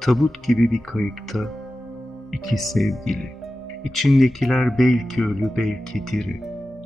Tabut gibi bir kayıkta iki sevgili. İçindekiler belki ölü belki diri.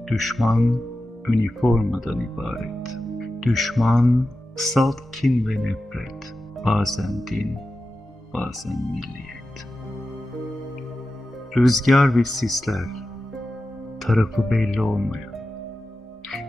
Düşman üniformadan ibaret. Düşman salt kin ve nefret. Bazen din, bazen milliyet. Rüzgar ve sisler, tarafı belli olmayan.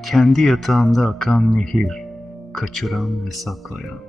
Kendi yatağında akan nehir, kaçıran ve saklayan.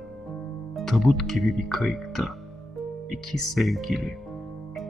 Tabut gibi bir kayıkta iki sevgili,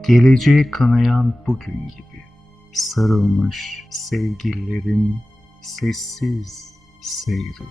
geleceğe kanayan bugün gibi sarılmış sevgililerin sessiz seyri.